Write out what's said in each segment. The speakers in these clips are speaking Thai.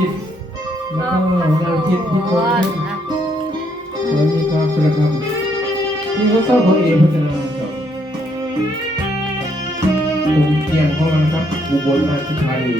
จิตแล้วก็เราจิตที่คนอะเรามีความกระทำนี่เขาสร้างของเองพัฒนาครับตรงเกียงเของมันครับอุบลราชธานี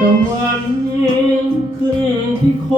ตะวันยิ่งขึ้นที่โค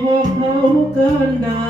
ขอเขากันดา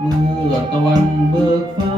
เมื่อตะวันเบิกฟ้า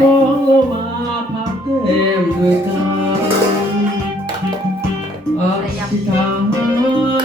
ฟ้องลงมาพักแก้มด้วยกันอธิษฐา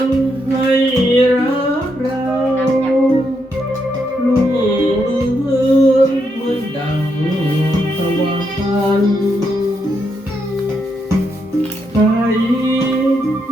นให้รักเราลุ่งเรืองเหมือนดังตะวันใคร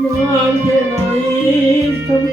นานแค่ไหนสัมพันธ์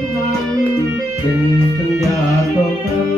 เป็นสัญญาต่อกัน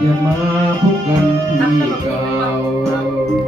อย่ามาพบกันที่เก่า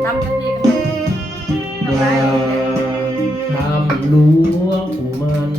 ทำกันดีกันทำไรว่าทำหลวงปู่มัน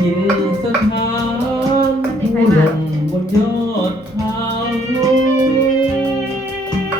กินสถานผู้ลงบนยอดเขา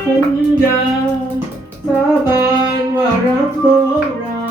สัญญาสาบานว่ารักสองเรา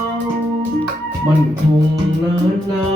มันคงนานเนา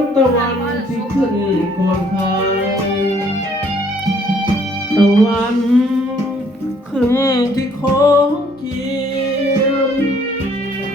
นตะวันที่ขึ้นก่อนใครตะวันขึ้นที่โค้งเกียม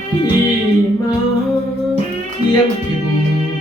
พี่มาเทียมกิน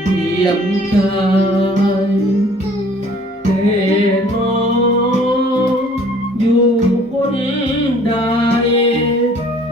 เทียมใจเทน้องอยู่คนใด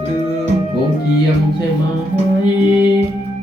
ลืมโค้งเกียมใช่ไหม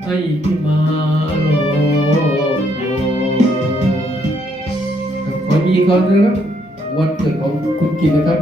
ให้พี่มาหลอ ครับขอมีความสุขนะครับ วันเกิดของคุณกินนะครับ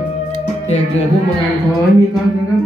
แจกเรือผู้มางานขอให้มีความสุขนะครับ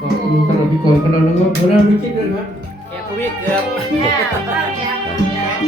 ขอบคุณสำหรับพี่กรของเราแล้วก็พวกเราไม่คิดด้วยนะครับแกกูไม่เกือบแม่ข้าวแกงแกง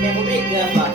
แกกูไม่เกือบอะ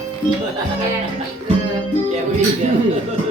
แกงมีเกลือแกกูไม่เกือบ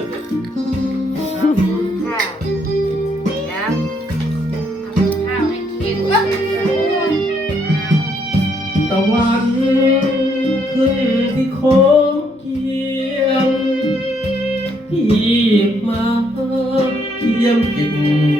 ยมกิน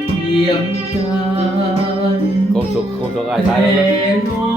เกียมใจคงสุขคงสุขอายแต่ตายแล้วนะน้อ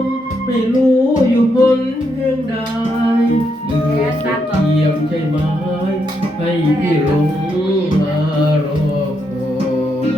งไม่รู้อยู่บนแห่งใดเหลือแต่เกียมใช่ไหมให้พี่หลงมารอคอย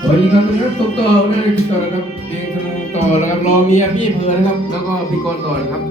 สวัสดีครับทุกท่านตบต่อนะพี่ต่อนะครับเพลงธนูต่อนะครับรอเมียพี่เพลินนะครับ แล้วก็พี่กรต่อนะครับ